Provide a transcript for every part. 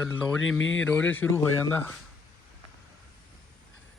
ਤੇ ਲੋ ਜੀ, ਮੀਂਹ ਰੋਜ਼ ਸ਼ੁਰੂ ਹੋ ਜਾਂਦਾ।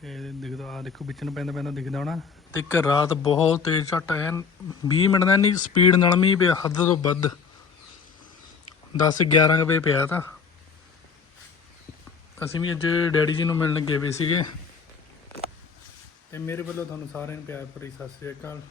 ਇਹ ਦਿਖਦਾ ਆ ਦੇਖੋ ਵਿੱਚ ਨੂੰ ਪੈਂਦਾ ਪੈਂਦਾ ਦਿਖਦਾ ਹੋਣਾ। ਤੇ ਇੱਕ ਰਾਤ ਬਹੁਤ ਤੇਜ਼ ਝੱਟ ਐਨ 20 ਮਿੰਟ ਦਾ ਨਹੀਂ, ਸਪੀਡ ਨਾਲ ਮੀਂਹ ਪਿਆ, ਹੱਦ ਤੋਂ ਵੱਧ। 10 11 ਕੁ ਵਜੇ ਪਿਆ ਤਾਂ। ਅਸੀਂ ਵੀ ਅੱਜ ਡੈਡੀ ਜੀ ਨੂੰ ਮਿਲਣ ਗਏ ਵੇ ਸੀਗੇ। ਤੇ ਮੇਰੇ ਵੱਲੋਂ ਤੁਹਾਨੂੰ ਸਾਰਿਆਂ ਨੂੰ ਪਿਆਰ ਭਰੀ ਸਤਿ ਸ੍ਰੀ ਅਕਾਲ।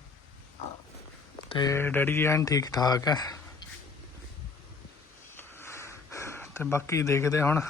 ਤੇ ਡੈਡੀ ਜੀ ਐਨ ਠੀਕ ਠਾਕ ਹੈ। ਤੇ ਬਾਕੀ ਦੇਖਦੇ ਹੁਣ।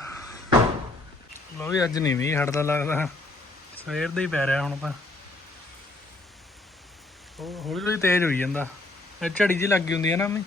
ਲੋ ਵੀ ਅੱਜ ਨਹੀਂ ਮੀਂਹ ਹਟਦਾ ਲੱਗਦਾ। ਸਵੇਰ ਦਾ ਹੀ ਪੈ ਰਿਹਾ ਹੁਣ ਤਾਂ। ਉਹ ਹੌਲੀ ਹੌਲੀ ਤੇਜ਼ ਹੋਈ ਜਾਂਦਾ। ਇਹ ਝੜੀ ਜੀ ਲੱਗੀ ਹੁੰਦੀ ਹੈ ਨਾ ਮੀ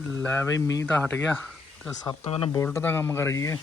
ਲੈ ਬਈ, ਮੀਂਹ ਤਾਂ ਹਟ ਗਿਆ। ਤੇ ਸਭ ਤੋਂ ਪਹਿਲਾਂ ਬੋਲਟ ਦਾ ਕੰਮ ਕਰ ਗਈਏ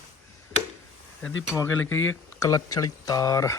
ਇਹਦੀ ਪਵਾ ਕੇ ਲੈ ਕੇ ਕਲਚ ਵਾਲੀ ਤਾਰ।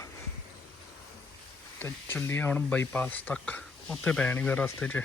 ਤੇ ਚੱਲੀਏ ਹੁਣ ਬਾਈਪਾਸ ਤੱਕ। ਉੱਥੇ ਪੈ ਨਹੀਂ ਫਿਰ ਰਸਤੇ 'ਚ।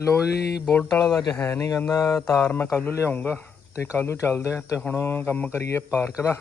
ਲੋ ਜੀ, ਬੋਲਟ ਵਾਲਾ ਤਾਂ ਅੱਜ ਹੈ ਨਹੀਂ ਕਹਿੰਦਾ ਤਾਰ ਮੈਂ ਕੱਲ੍ਹ ਨੂੰ ਲਿਆਉਂਗਾ ਤੇ ਕੱਲ੍ਹ ਨੂੰ ਚੱਲਦੇ ਆ ਤੇ ਹੁਣ ਕੰਮ ਕਰੀਏ ਪਾਰਕ ਦਾ।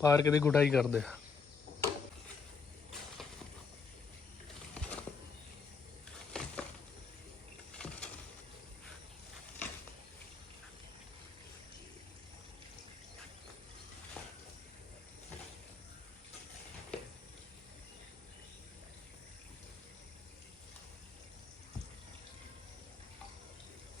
ਪਾਰਕ ਦੀ ਗੁਡਾਈ ਕਰਦੇ ਆ।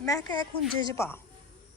ਮੈਂ ਕਿਹਾ ਖੁੰਝੇ ਚ ਪਾ।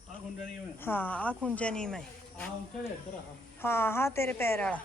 ਆ ਗੁੰਡਾ ਨਹੀਂ ਹੋਇਆ ਹਾਂ ਆ ਖੁੰਝਾ ਨਹੀਂ ਮੈਂ। ਆ ਉੱਥੇ ਦੇ ਇੱਧਰ ਆ। ਹਾਂ ਹਾਂ ਤੇਰੇ ਪੈਰ ਵਾਲਾ।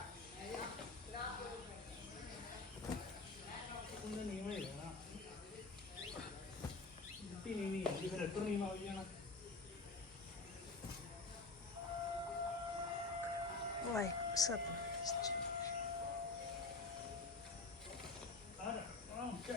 ਗੁੰਡਾ ਨਹੀਂ ਹੋਇਆ ਨਾ ਜੁੱਤੀ ਨਹੀਂ ਨਹੀਂ ਹੈ ਫਿਰ ਇੱਧਰ ਨਹੀਂ ਆ ਜਾਣਾ। ਵਾਈ ਸਭ ਆ ਜਾ ਆ ਉੱਥੇ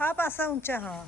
ਹਾਂ ਪਾਸਾ ਉੱਚਾ ਹਾਂ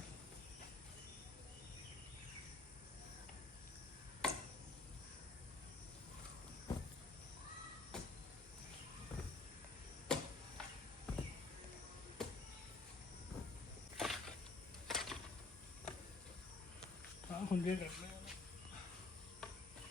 ਆ ਹੁੰਦੇ ਕਰਦੇ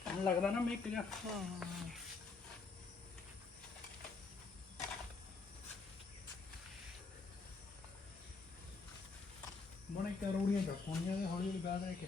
ਆ ਜਾ ਮਣੇ ਕਰੋੜੀਆਂ ਹੌਲੀ ਹੌਲੀ ਬਾਅਦ ਹੈ ਕਿ।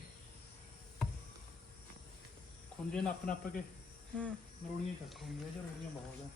ਖੁੰਝੇ ਨੱਪ ਨੱਪ ਕੇ। ਹੂੰ। ਰੋੜੀਆਂ ਚੱਕੋਣੀਆਂ ਜੇ ਰੋੜੀਆਂ ਬਹੁਤ ਆ।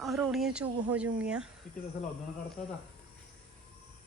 ਆ ਰੋੜੀਆਂ ਚੁਗ ਹੋ ਜੂਗੀਆਂ ਇੱਕ ਤਾਂ ਸਲਾਦਣ ਕੱਢਤਾ ਤਾਂ।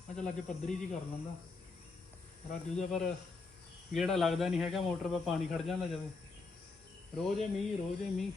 ਮੈਂ ਚੱਲ ਅੱਗੇ ਪੱਧਰੀ ਜੀ ਕਰ ਲੈਂਦਾ। ਰਾਜੂ ਦਾ ਪਰ ਗੇੜਾ ਲੱਗਦਾ ਨਹੀਂ ਹੈਗਾ ਮੋਟਰ 'ਤੇ ਪਾਣੀ ਖੜ ਜਾਂਦਾ ਜਦੋਂ। ਰੋਜ਼ ਇਹ ਮੀਂਹ ਰੋਜ਼ ਇਹ ਮੀਂਹ।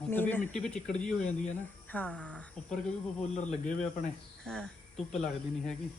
ਉੱਤੇ ਵੀ ਮਿੱਟੀ 'ਤੇ ਚਿੱਕੜ ਜੀ ਹੋ ਜਾਂਦੀ ਹੈ ਨਾ। ਹਾਂ। ਉੱਪਰ ਕੋਈ ਪਪੂਲਰ ਲੱਗੇ ਹੋਏ ਆਪਣੇ। ਹਾਂ। ਧੁੱਪ ਲੱਗਦੀ ਨਹੀਂ ਹੈਗੀ।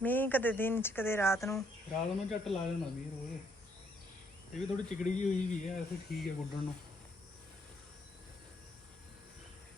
ਮੀਂਹ ਕਦੇ ਦਿਨ ਚ ਕਦੇ ਰਾਤ ਨੂੰ। ਰਾਤ ਨੂੰ ਝੱਟ ਲਾ ਦੇਣਾ ਮੀਂਹ ਰੋਜ਼। ਇਹ ਵੀ ਥੋੜੀ ਚਿਕੜੀ ਜੀ ਹੋਈ ਵੀ ਹੈ ਐਸੇ ਠੀਕ ਹੈ ਗੁੱਡਣ ਨੂੰ।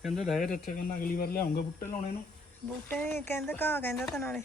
ਕਹਿੰਦਾ ਰਹਿ ਰੱਚਾ ਕਹਿੰਦਾ ਅਗਲੀ ਵਾਰ ਲਿਆਉਂਗਾ ਬੁੱਟੇ ਲਾਉਣੇ ਨੂੰ। ਬੂਟੇ ਕਹਿੰਦਾ ਘਾਹ ਕਹਿੰਦਾ ਤਾਂ ਨਾਲੇ।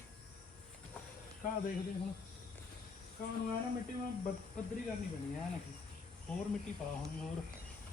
ਘਾਹ ਦੇਖਦੇ ਹੁਣ। ਘਾਹ ਨੂੰ ਐ ਨਾ ਮਿੱਟੀ ਮੈਂ ਬ- ਪੱਧਰੀ ਕਰਨੀ ਪੈਣੀ ਐ ਨਾ ਕਿ ਹੋਰ ਮਿੱਟੀ ਪਾ ਹੁਣ ਹੋਰ।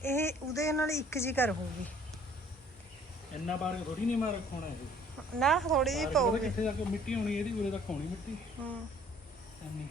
ਇਹ ਉਹਦੇ ਨਾਲ ਇੱਕ ਜੀ ਕਰ ਹੋਊਗੀ। ਇੰਨਾ ਬਾਰ ਥੋੜੀ ਨਹੀਂ ਮੈਂ ਰੱਖਣਾ ਇਹ? ਨਾ ਥੋੜੀ ਜਿਹੀ ਪਤਾ ਕਿੱਥੇ ਤੱਕ ਮਿੱਟੀ ਹੋਣੀ ਇਹਦੀ ਉਰੇ ਤੱਕ ਹੋਣੀ ਮਿੱਟੀ। ਹੂੰ। ਇੰਨੀ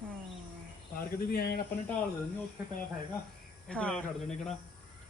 ਹੂੰ। ਪਾਰਕ ਦੀ ਵੀ ਐਂ ਆਪਾਂ ਨੇ ਢਾਲ ਦੇ ਦੇਣੀ ਉੱਥੇ ਪੈਪ ਹੈਗਾ। ਉਹ ਤੇ ਛੱਡ ਦੇਣੇ ਕਿਹੜਾ?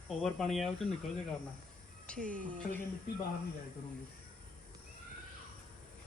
ਓਵਰ ਪਾਣੀ ਆਇਆ ਉਹ ਚ ਨਿਕਲ ਜੇ ਕਰਨਾ। ਠੀਕ। ਉੱਛਲ ਕੇ ਮਿੱਟੀ ਬਾਹਰ ਨਹੀਂ ਜਾਇਆ ਕਰੂਗੀ।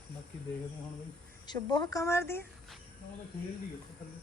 ਬਾਕੀ ਦੇਖਦੇ ਹਾਂ ਹੁਣ ਬਈ। ਸ਼ੁਭੋ ਹੱਕਾ ਮਾਰਦੀ ਆ ਉਹ ਤਾਂ ਖੇਲਦੀ ਉੱਥੇ ਥੱਲੇ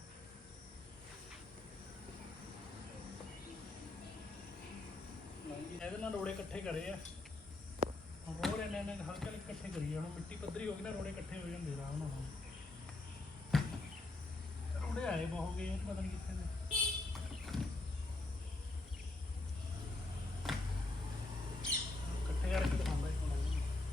ਇਹਦੇ ਨਾਲ ਰੋੜੇ ਇਕੱਠੇ ਕਰੇ ਆ। ਹੁਣ ਹੋਰ ਇਹਨਾਂ ਨੇ ਹਲਕੇ ਹਲਕੇ ਇਕੱਠੇ ਕਰੀਏ ਹੁਣ ਮਿੱਟੀ ਪੱਧਰੀ ਹੋ ਗਈ ਨਾ, ਰੋੜੇ ਇਕੱਠੇ ਹੋ ਜਾਂਦੇ ਆਰਾਮ ਨਾਲ। ਰੋੜੇ ਆਏ ਬਹੁਤ ਗਏ ਪਤਾ ਨਹੀਂ ਕਿੱਥੇ ਨੇ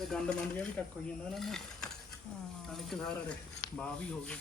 ਤੇ ਗੰਦ ਮੰਦ ਜਿਹਾ ਵੀ ਟੱਕ ਹੋ ਜਾਂਦਾ ਨਾ ਨਾ। ਹਾਂ। ਇੱਕ ਸਾਰਾ ਰੇ ਬਾਹ ਵੀ ਹੋ ਗਿਆ।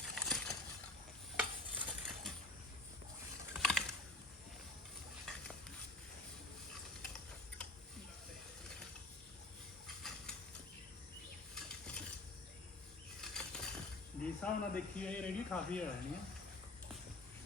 ਜੀ ਹਿਸਾਬ ਦੇਖੀਏ ਇਹ ਰੇੜੀ ਆ ਰਹੀ ਹੈ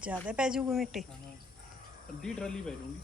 ਜ਼ਿਆਦਾ ਪੈ ਜੂਗੀ ਮਿੱਟੀ? ਹਾਂ। ਅੱਧੀ ਟਰਾਲੀ ਪੈ ਜਾਊਗੀ।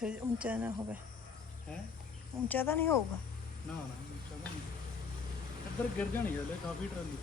ਫਿਰ ਉੱਚਾ ਨਾ ਹੋਵੇ। ਉੱਚਾ ਤਾਂ ਨਹੀਂ ਹੋਊਗਾ? ਨਾ ਨਾ ਚਲੋ ਇੱਧਰ ਗਿਰ ਜਾਣੀ ਹਲੇ ਕਾਫੀ ਟਰਾਲੀ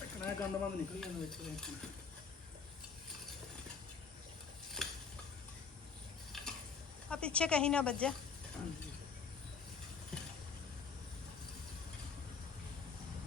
ਟਕਣਾ ਗੰਦ ਬੰਦ ਨਿਕਲ ਜਾਂਦਾ ਵਿੱਚ ਦੇ। ਆ ਪਿੱਛੇ ਕਹੀਂ ਨਾ ਵੱਜਾ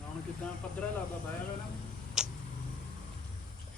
ਹੁਣ ਕਿਦਾਂ ਪੱਧਰਾ ਲਾਦਾ ਬਾਇਆ ਵਾ ਨਾ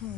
ਹੂੰ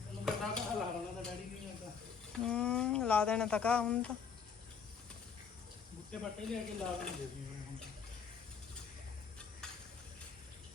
ਉਹਨੂੰ ਕਹਿੰਦਾ ਕਿ ਹਲਾ ਰਣਾ ਤਾਂ ਡੈਡੀ ਨਹੀਂ ਜਾਂਦਾ ਹੂੰ ਲਾ ਦੇਣਾ ਤਾਂ ਕਾ ਹੁਣ ਤਾਂ। ਬੁੱਟੇ ਬੱਟੇ ਲਿਆ ਕੇ ਲਾ ਦਿੰਦੇ ਸੀ ਹੁਣ।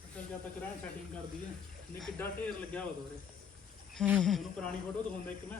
ਅਸਲ ਜਦ ਤੱਕ ਰਹਿ ਸੈਟਿੰਗ ਕਰਦੀ ਹੈ ਨੇ ਕਿੱਡਾ ਢੇਰ ਲੱਗਿਆ ਵਾ ਦੋਰੇ ਉਹਨੂੰ ਪੁਰਾਣੀ ਫੋਟੋ ਦਿਖਾਉਂਦਾ ਇੱਕ ਮੈਂ।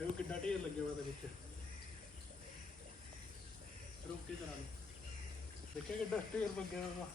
ਇਹ ਕਿੱਡਾ ਢੇਰ ਲੱਗਿਆ ਵਾ ਉਹਦੇ ਵਿੱਚ। ਰੁਕ ਕੇ ਕਰਾ ਲਓ। ਦੇਖਿਆ ਕਿੱਡਾ ਢੇਰ ਲੱਗਿਆ ਵਾ।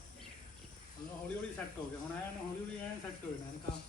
ਹੁਣ ਹੌਲੀ ਹੌਲੀ ਸੈੱਟ ਹੋ ਗਿਆ। ਹੁਣ ਐਨ ਹੌਲੀ ਹੌਲੀ ਐਨ ਸੈੱਟ ਹੋ ਜਾਣਾ ਇਹਦਾ।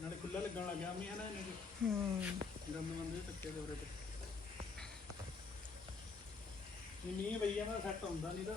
ਨਾਲੇ ਖੁੱਲਾ ਲੱਗਣ ਲੱਗ ਗਿਆ ਮੀਂਹ ਹੈ ਨਾ ਇਹਨੇ ਹੂੰ। ਗੰਦ ਬੰਦੇ ਟੱਕੇ ਦੇ ਉਰੇ ਤੇ। ਨਹੀਂ ਮੀਂਹ ਪਈ ਜਾਂਦਾ ਸੈੱਟ ਹੁੰਦਾ ਨਹੀਂ ਤਾਂ।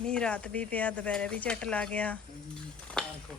ਮੀਂਹ ਰਾਤ ਵੀ ਪਿਆ ਦੁਪਹਿਰੇ ਵੀ ਝੱਟ ਲਾ ਗਿਆ। ਆਹ ਦੇਖੋ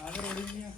ਆਹ ਰੋੜੀ ਨਹੀਂ ਆ।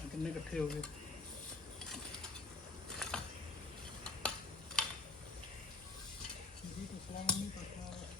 ਆਹ ਕਿੰਨੇ ਇਕੱਠੇ ਹੋ ਗਏ।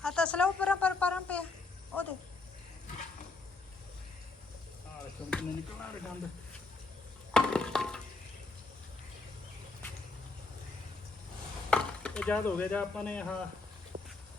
ਆ ਤਸਲਾ ਉੱਪਰ ਪਰ ਪਰਾਂ ਪਿਆ ਉਹ ਦੇ ਆਹ ਦੇਖੋ ਕਿੰਨੇ ਨਿਕਲਣਾ ਇਹ ਜਦ ਹੋ ਗਿਆ ਜਾਂ ਆਪਾਂ ਨੇ ਆਹ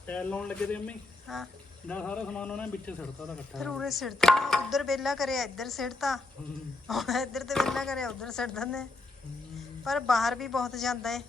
ਟੈਲ ਲਾਉਣ ਲੱਗੇ ਤੇ ਅੰਮੀ? ਹਾਂ। ਦਾ ਸਾਰਾ ਸਮਾਨ ਉਹਨੇ ਵਿੱਚ ਸਿੱਟਤਾ ਦਾ ਇਕੱਠਾ। ਫਿਰ ਉਰੇ ਸਿੱਟਦਾ ਉਧਰ ਬੇਲਾ ਕਰਿਆ ਇੱਧਰ ਸਿੱਟਤਾ ਹਮ, ਹੁਣ ਇੱਧਰ ਤੇ ਬੇਲਾ ਕਰਿਆ ਉਧਰ ਸਿੱਟ ਦਿੰਦੇ। ਹਮ, ਪਰ ਬਾਹਰ ਵੀ ਬਹੁਤ ਜਾਂਦਾ ਏ।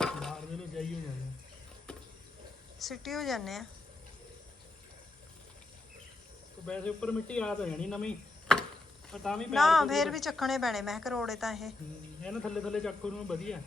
ਬਾਹਰ ਦੇ ਲੋ ਜਾਈ ਹੋ ਜਾਂਦੇ। ਸਿੱਟੀ ਹੋ ਜਾਂਦੇ ਆ। ਤੇ ਵੈਸੇ ਉੱਪਰ ਮਿੱਟੀ ਆ ਤਾਂ ਜਾਣੀ ਨਵੀਂ। ਪਰ ਤਾਂ ਵੀ ਨਾ ਫੇਰ ਵੀ ਚੱਕਣੇ ਪੈਣੇ ਮੈਂ ਕਰੋੜੇ ਤਾਂ ਇਹ। ਹਮ, ਇਹ ਨਾ ਥੱਲੇ ਥੱਲੇ ਚੱਕੋ ਨੂੰ ਵਧੀਆ।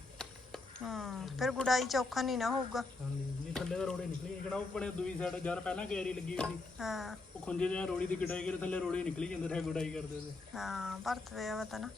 ਹੂੰ ਫਿਰ ਗੁਡਾਈ ਚੌਖਾ ਨਹੀਂ ਨਾ ਹੋਊਗਾ। ਹਾਂਜੀ ਨਹੀਂ ਥੱਲੇ ਤਾਂ ਰੋੜੇ ਨਿਕਲੀ ਕਿਹੜਾ ਉਹ ਬਣੇ ਦੂਈ ਸਾਈਡ ਜਦ ਪਹਿਲਾਂ ਕੈਰੀ ਲੱਗੀ ਹੋਈ ਸੀ। ਹਾਂ। ਉਹ ਖੁੰਝੇ ਜਿਹਾ ਰੋੜੀ ਦੀ ਕਟਾਈ ਕਰੇ ਥੱਲੇ ਰੋੜੇ ਨਿਕਲੀ ਜਾਂਦੇ ਰਹੇ ਗੁਡਾਈ ਕਰਦੇ ਤੇ ਹਾਂ ਭਰਤ ਵਾ ਤਾਂ ਨਾ।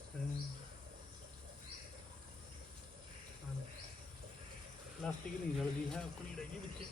ਪਲਾਸਟਿਕ ਨਹੀਂ ਜਲਦੀ ਹੈ ਆਪਣੀ ਰਹਿ ਗਈ ਵਿੱਚ।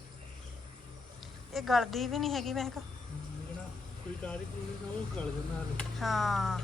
ਇਹ ਗਲਦੀ ਵੀ ਨਹੀਂ ਹੈਗੀ ਮੈਂ ਕਿਹਾ। ਕੋਈ ਕਾਰੀ ਪੂਰੀ ਤਾਂ ਉਹ ਗਲ ਜਾਂਦਾ ਹਾਲੇ। ਹਾਂ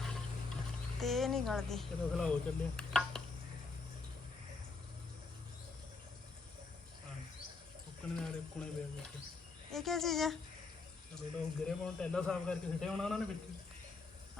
ਤੇ ਇਹ ਨਹੀਂ ਗਲਦੀ। ਕਦੋਂ ਖਲਾਓ ਚੱਲਿਆ ਉੱਕਣ ਦੇ ਆਲੇ ਕੁਣੇ ਪਿਆ ਵਿੱਚ। ਇਹ ਕੀ ਚੀਜ਼ ਹੈ ਜਿਹੜਾ ਉਹ ਗਿਰੇ ਪਾਉਣ ਟੈਲਾ ਸਾਫ਼ ਕਰਕੇ ਸਿੱਟਿਆ ਹੋਣਾ ਉਹਨਾਂ ਨੇ ਵਿੱਚ।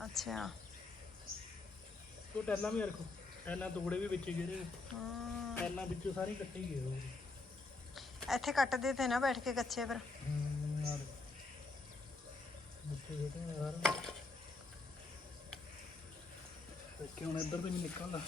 ਅੱਛਾ। ਉਹ ਟੈਲਾਂ ਵੀ ਰੱਖੋ। ਟੈਲਾਂ ਟੁਕੜੇ ਵੀ ਵਿੱਚ ਗਿਰੇ ਹਮ, ਟੈਲਾਂ ਵਿੱਚੋਂ ਸਾਰੀ ਕੱਟੀ ਗਈ ਉਹ। ਇੱਥੇ ਕੱਟਦੇ ਤੇ ਨਾ ਬੈਠ ਕੇ ਕੱਚੇ ਪਰ ਹਮ, ਯਾਰ ਹੁਣ ਇੱਧਰ ਤੇ ਵੀ ਨਿਕਲਦਾ।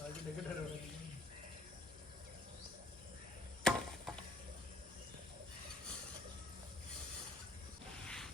ਅੱਜ ਡਿੱਗ ਠਰ ਰਹੇ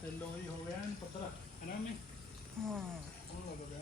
ਤੇ ਲੋ ਜੀ ਹੋ ਗਿਆ ਪਤਲਾ ਹੈ ਨਾ ਮੈਂ ਹੂੰ। ਹੁਣ ਲੱਗ ਗਿਆ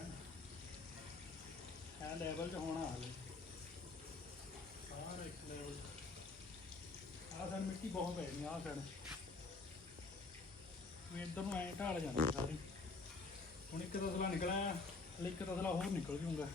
ਇਹ ਲੈਵਲ 'ਚ ਹੋਣਾ ਹਾਲੇ। ਸਾਰਾ ਇੱਕ ਲੈਵਲ ਆਹ ਸਾਡ ਮਿੱਟੀ ਬਹੁਤ ਪੈ ਆਹ ਸਾਡ ਵੀ ਇੱਧਰ ਨੂੰ ਐਂ ਢਾਲ ਜਾਂਦੀ ਸਾਰੀ। ਹੁਣ ਇੱਕ ਤਸਲਾ ਨਿਕਲਿਆ, ਹਲੇ ਇੱਕ ਤਸਲਾ ਹੋਰ ਨਿਕਲ ਜੂਗਾ।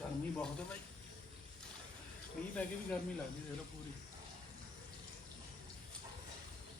ਗਰਮੀ ਬਹੁਤ ਹੈ ਭਾਈ ਮੀਂਹ ਪੈ ਕੇ ਵੀ ਗਰਮੀ ਲੱਗਦੀ ਦੇਖੋ ਪੂਰੀ।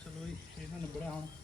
ਚਲੋ ਜੀ ਇਹਨਾਂ ਨਿਬੜਿਆ ਹੁਣ ਬਾਕੀ ਹੁਣ।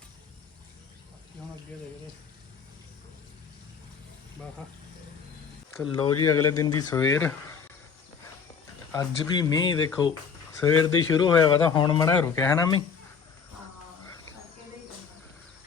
ਅੱਗੇ ਦੇਖਦੇ ਬਾਹਾ ਤੇ ਲੋ ਜੀ, ਅਗਲੇ ਦਿਨ ਦੀ ਸਵੇਰ। ਅੱਜ ਵੀ ਮੀਂਹ, ਦੇਖੋ, ਸਵੇਰ ਦੀ ਸ਼ੁਰੂ ਹੋਇਆ ਵਾ ਤਾਂ ਹੁਣ ਮੜਾ ਰੁਕਿਆ ਹੈ ਨਾ ਮੀਂਹ?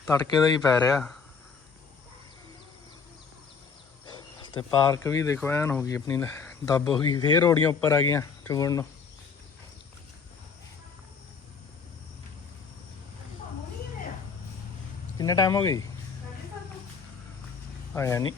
ਤੜਕੇ ਦਾ ਹੀ ਪੈ ਰਿਹਾ। ਤੇ ਪਾਰਕ ਵੀ ਦੇਖੋ, ਐਨ ਹੋ ਗਈ, ਆਪਣੀ ਦੱਬ ਹੋ ਗਈ, ਫੇਰ ਰੋੜੀਆਂ ਉੱਪਰ ਆ ਗਈਆਂ ਚੁਗਣ ਨੂੰ। ਕਿੰਨਾ ਟਾਈਮ ਹੋ ਗਈ ਆਇਆ ਨਹੀਂ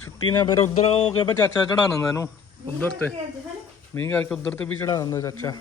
ਛੁੱਟੀ ਨਾ ਫਿਰ ਉਧਰ ਹੋ ਕੇ ਬਾ ਚਾਚਾ ਚੜਾ ਦਿੰਦਾ ਇਹਨੂੰ ਉਧਰ ਤੇ। ਮੀਂਹ ਕਰਕੇ ਉਧਰ ਤੇ ਵੀ ਚੜਾ ਦਿੰਦਾ ਚਾਚਾ।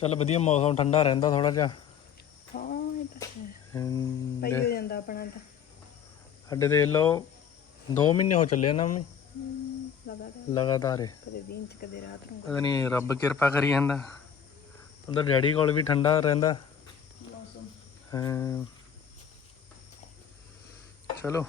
ਚੱਲ ਵਧੀਆ ਮੌਸਮ ਠੰਡਾ ਰਹਿੰਦਾ ਥੋੜਾ ਜਿਹਾ। ਹਾਂ ਇਹ ਤਾਂ ਹੈ। ਹਮ, ਪਈ ਹੋ ਜਾਂਦਾ ਆਪਣਾ ਤਾਂ। ਸਾਡੇ ਦੇਖ ਲਓ 2 ਮਹੀਨੇ ਹੋ ਚੱਲੇ ਨਾ ਮੰਮੀ। ਲਗਾਤਾਰ। ਲਗਾਤਾਰ ਹੀ। ਕਦੇ ਦਿਨ ਚ ਕਦੇ ਰਾਤ ਨੂੰ। ਪਤਾ ਨਹੀਂ ਰੱਬ ਕਿਰਪਾ ਕਰੀ ਜਾਂਦਾ। ਉਹਦਾ ਡੈਡੀ ਕੋਲ ਵੀ ਠੰਡਾ ਰਹਿੰਦਾ। ਮੌਸਮ। ਹਾਂ। ਚਲੋ।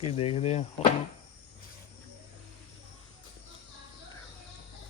ਕੀ ਦੇਖਦੇ ਆ ਹੁਣ।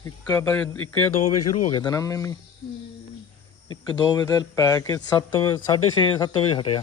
ਇੱਕ ਵਜੇ ਇੱਕ ਜਾਂ 2 ਵਜੇ ਸ਼ੁਰੂ ਹੋ ਗਿਆ ਤਾਂ ਨਾ ਮੰਮੀ? ਇੱਕ 2 ਵਜੇ ਤੇ ਪੈ ਕੇ 7 6:30 7 ਵਜੇ ਹਟਿਆ।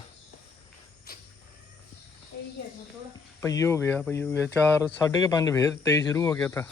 ਪਈ ਹੋ ਗਿਆ ਪਈ ਹੋ ਗਿਆ। 4 5:30 ਫੇਰ ਤੇਜ਼ ਸ਼ੁਰੂ ਹੋ ਗਿਆ ਤਾਂ।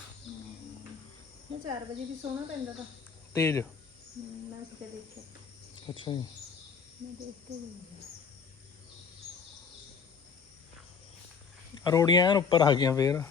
4 ਵਜੇ ਵੀ ਸੋਣਾ ਪੈਂਦਾ ਤਾਂ। ਤੇਜ਼? ਮੈਂ ਸਿੱਧੇ ਦੇਖਿਆ। ਅੱਛਾ ਜੀ। ਮੈਂ ਦੇਖਤੇ ਵੀ ਰੋੜੀਆਂ ਐਨ ਉੱਪਰ ਆ ਗਈਆਂ ਫੇਰ।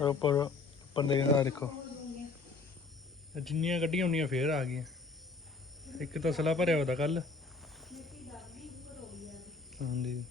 ਉੱਪਰ ਉੱਪਰ ਦੇਖਦਾ ਦੇਖੋ। ਜਿੰਨੀਆਂ ਗੱਡੀਆਂ ਹੁੰਦੀਆਂ ਫੇਰ ਆ ਗਈਆਂ। ਇੱਕ ਤਾਂ ਸਲਾ ਭਰਿਆ ਹੋਇਆ ਕੱਲ ਹਾਂਜੀ।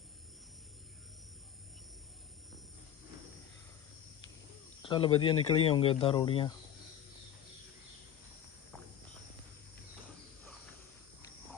ਚੱਲ ਵਧੀਆ ਨਿਕਲ ਹੀ ਆਉਂਗੇ ਏਦਾਂ ਰੋੜੀਆਂ।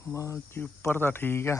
ਮਾਂ ਕੀ ਉੱਪਰ ਤਾਂ ਠੀਕ ਆ।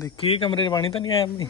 ਦੇਖੀ ਕਮਰੇ 'ਚ ਪਾਣੀ ਤਾਂ ਨਹੀਂ ਆਇਆ ਮੰਮੀ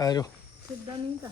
ਆ ਜਾਓ। ਸਿੱਧਾ ਨਹੀਂ ਤਾਂ।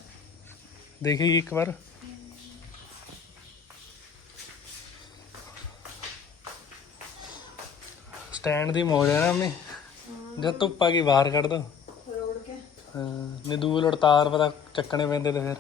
ਦੇਖੀ ਇੱਕ ਵਾਰ। ਸਟੈਂਡ ਦੀ ਮੌਜ ਹੈ ਨਾ ਮੰਮੀ ਜਦ ਧੁੱਪ ਆ ਗਈ ਬਾਹਰ ਕੱਢ ਦੋ। ਰੋੜ ਕੇ। ਨੇ ਦੂਏ ਲੋੜ ਤਾਰ ਪਤਾ ਚੱਕਣੇ ਪੈਂਦੇ ਤੇ ਫਿਰ।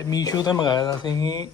ਇਹ ਮੀਸ਼ੋ ਤੇ ਮੰਗਾਇਆ ਤਾਂ ਅਸੀਂ।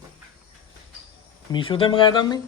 ਮੀਸ਼ੋ ਤੇ ਮੰਗਾਇਆ ਤਾਂ ਮੰਮੀ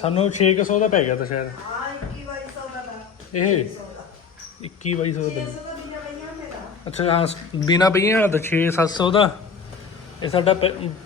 ਸਾਨੂੰ 600 ਦਾ ਪੈ ਗਿਆ ਤਾਂ ਸ਼ਾਇਦ। ਹਾਂ 2100 ਦਾ ਤਾਂ। ਇਹ? 21 2200 ਦਾ ਦਾ ਬਿਨਾ ਪਈਆਂ ਮੇਰਾ ਅੱਛਾ ਹਾਂ ਬਿਨਾ ਪਈਆਂ ਵਾਲਾ ਤਾਂ 6 700 ਦਾ। ਇਹ ਸਾਡਾ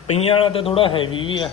ਪਈਆਂ ਵਾਲਾ ਤੇ ਥੋੜਾ ਹੈਵੀ ਵੀ ਆ।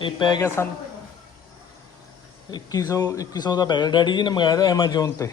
ਇਹ ਪੈ ਗਿਆ ਸਾਨੂੰ। 2100 2100 ਦਾ ਪੈ ਗਿਆ। ਡੈਡੀ ਜੀ ਨੇ ਮੰਗਾਇਆ ਤਾਂ Amazon ਤੇ।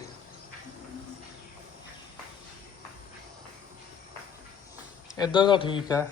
ਇੱਧਰ ਤਾਂ ਠੀਕ ਹੈ।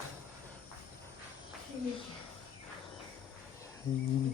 ਹਮ।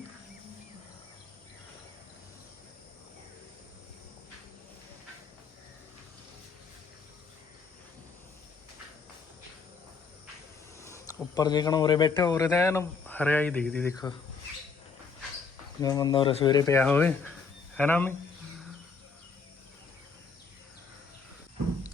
ਉੱਪਰ ਜੇ ਉਰੇ ਬੈਠੇ, ਉਰੇ ਤਾਂ ਐਨ ਹਰਿਆਈ ਦਿਖਦੀ, ਦੇਖੋ। ਜਿਵੇਂ ਬੰਦਾ ਉਰੇ ਸਵੇਰੇ ਪਿਆ ਹੋਵੇ। ਹੈ ਨਾ ਮੰਮੀ?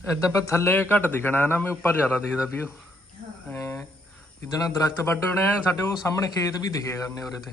ਏਦਾਂ ਪਰ ਥੱਲੇ ਘੱਟ ਦਿਖਣਾ ਹੈ ਨਾ ਮੈਂ ਉੱਪਰ ਜ਼ਿਆਦਾ ਦਿਖਦਾ ਵੀ ਉਹ। ਐ ਜਿੱਦਣਾ ਦਰਖਤ ਵੱਢ ਹੋਣੇ ਆ ਸਾਡੇ ਉਹ ਸਾਹਮਣੇ ਖੇਤ ਵੀ ਦਿਖੇ ਕਰਨੇ ਉਰੇ ਤੇ।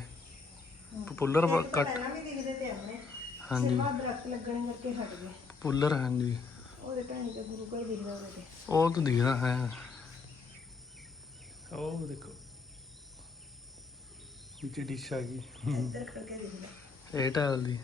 ਪਪੂਲਰ ਕੱਟ ਪਹਿਲਾਂ ਵੀ ਦਿਖਦੇ ਤੇ ਆਉਣੇ ਹਾਂਜੀ। ਬਾਅਦ ਦਰਖਤ ਲੱਗਣ ਕਰਕੇ ਹਟ ਗਏ। ਪਪੂਲਰ ਹਾਂਜੀ। ਉਹਦੇ ਭੈਣ ਤੇ ਗੁਰੂ ਘਰ ਦਿਖਦਾ ਉਹਦੇ ਤੇ। ਉਹ ਤਾਂ ਦਿਖਦਾ ਹੈ। ਉਹ ਦੇਖੋ। ਵਿੱਚ ਡਿਸ਼ ਆ ਗਈ। ਇੱਧਰ ਕਰਕੇ ਦਿਖਦਾ। ਇਹ ਟਾਇਲ ਦੀ।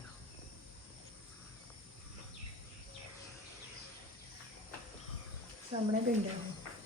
ਸਾਹਮਣੇ ਪਿੰਡ ਹੈ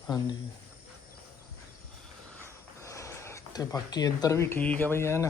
ਹਾਂਜੀ। ਤੇ ਬਾਕੀ ਇੱਧਰ ਵੀ ਠੀਕ ਹੈ ਬਈ ਐਨ।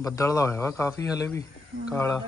ਬੱਦਲ ਦਾ ਹੋਇਆ ਵਾ ਕਾਫੀ ਹਲੇ ਵੀ ਕਾਲਾ।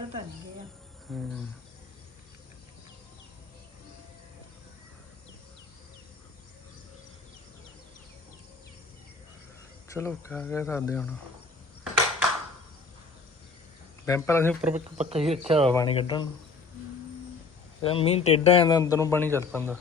ਚਲੋ ਕਿਆ ਕਹਿ ਸਕਦੇ ਹੁਣ। ਬੈਂਪਰ ਅਸੀਂ ਉੱਪਰ ਪੱਕਾ ਹੀ ਰੱਖਿਆ ਹੋਇਆ ਪਾਣੀ ਕੱਢਣ ਨੂੰ। ਇਹ ਮੀਨ ਟੇਡਾ ਜਾਂਦਾ ਅੰਦਰ ਨੂੰ ਪਾਣੀ ਚੱਲ ਪੈਂਦਾ।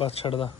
ਬਸ ਛੱਡਦਾ।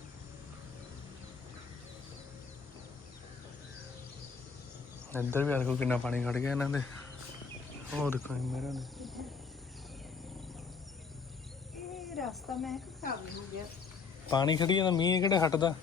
ਇੱਧਰ ਵੀ ਦੇਖੋ ਕਿੰਨਾ ਪਾਣੀ ਖੜ ਗਿਆ ਇਹਨਾਂ ਦੇ। ਉਹ ਦੇਖੋ ਮੇਰੇ ਇਹ ਰਸਤਾ ਮੈਂ ਕਿਹਾ ਖਰਾਬ ਹੋ ਗਿਆ। ਪਾਣੀ ਖੜੀ ਜਾਂਦਾ ਮੀਂਹ ਕਿਹੜੇ ਹਟਦਾ?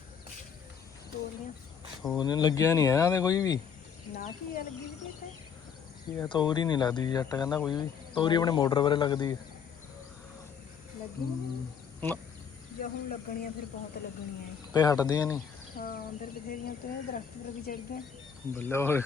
ਨਹੀਂ ਲੱਗਿਆ ਨਹੀਂ ਇਹਨਾਂ ਦੇ ਕੋਈ ਵੀ। ਨਾ ਕੀ ਲੱਗੀ ਵੀ ਤੇ ਇਹ ਤੋਰੀ ਨਹੀਂ ਲੱਗਦੀ ਜੱਟ ਕਹਿੰਦਾ ਕੋਈ ਵੀ। ਤੋਰੀ ਆਪਣੇ ਮੋਟਰ ਬਾਰੇ ਲੱਗਦੀ ਹੈ। ਲੱਗੀ ਨਾ, ਜੇ ਹੁਣ ਲੱਗਣੀਆਂ ਫਿਰ ਬਹੁਤ ਲੱਗਣੀਆਂ ਹੈ। ਤੇ ਹਟਦੀਆਂ ਨਹੀਂ ਹਾਂ ਅੰਦਰ ਬਥੇਰੀਆਂ ਤੇ ਦਰਖਤ ਪਰ ਵੀ ਚੜ ਗਏ। ਬੱਲੇ ਹੋਰ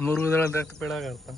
ਅਮਰੂਦ ਵਾਲਾ ਦਰਖਤ ਪੇੜਾ ਕਰਤਾ।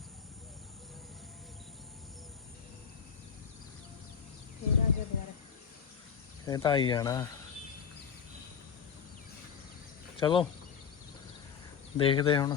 ਫੇਰ ਆ ਗਿਆ ਦੁਬਾਰਾ। ਇਹ ਤਾਂ ਆਈ ਜਾਣਾ। ਚਲੋ ਦੇਖਦੇ ਹੁਣ।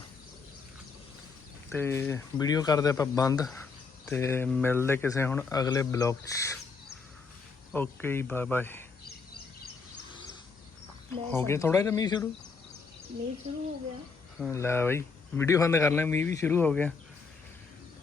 ਤੇ ਵੀਡੀਓ ਕਰਦੇ ਆਪਾਂ ਬੰਦ। ਤੇ ਮਿਲਦੇ ਕਿਸੇ ਹੁਣ ਅਗਲੇ ਬਲੌਗ 'ਚ। ਓਕੇ ਜੀ ਬਾਏ ਬਾਏ ਹੋ ਗਿਆ ਥੋੜਾ ਜਿਹਾ ਮੀਂਹ ਸ਼ੁਰੂ ਮੀਂਹ ਸ਼ੁਰੂ ਹੋ ਗਿਆ ਲੈ ਬਾਈ ਵੀਡੀਓ ਬੰਦ ਕਰ ਲੈ ਮੀਂਹ ਵੀ ਸ਼ੁਰੂ ਹੋ ਗਿਆ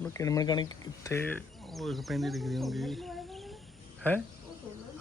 ਹੁਣ ਕਿਣਮਣ ਕਣੀ ਕਿੱਥੇ ਉਹ ਇੱਕ ਪੈਂਦੀ ਦਿਖਦੀ ਹੋਊਗੀ ਹੈ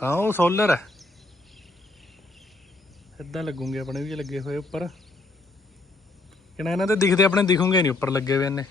ਹਾਂ ਉਹ ਸੋਲਰ ਹੈ ਇੱਦਾਂ ਲੱਗੂਗੇ ਆਪਣੇ ਵੀ ਲੱਗੇ ਹੋਏ ਉੱਪਰ। ਕਿਨਾਂ ਇਹਨਾਂ ਦੇ ਦਿਖਦੇ ਆਪਣੇ ਦਿਖੂਗੇ ਨਹੀਂ ਉੱਪਰ ਲੱਗੇ ਹੋਏ ਨੇ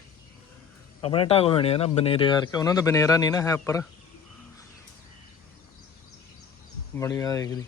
ਆਪਣੇ ਢਾਕ ਹੋਣੇ ਆ ਨਾ ਬਨੇਰੇ ਕਰਕੇ। ਉਹਨਾਂ ਦਾ ਬਨੇਰਾ ਨਹੀਂ ਨਾ ਹੈ ਉੱਪਰ। ਬੜੀਆ ਦੇਖਦੀ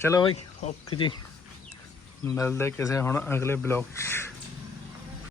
ਚਲੋ ਬਾਈ ਓਕੇ ਜੀ ਮਿਲਦੇ ਕਿਸੇ ਹੁਣ ਅਗਲੇ ਬਲੌਗ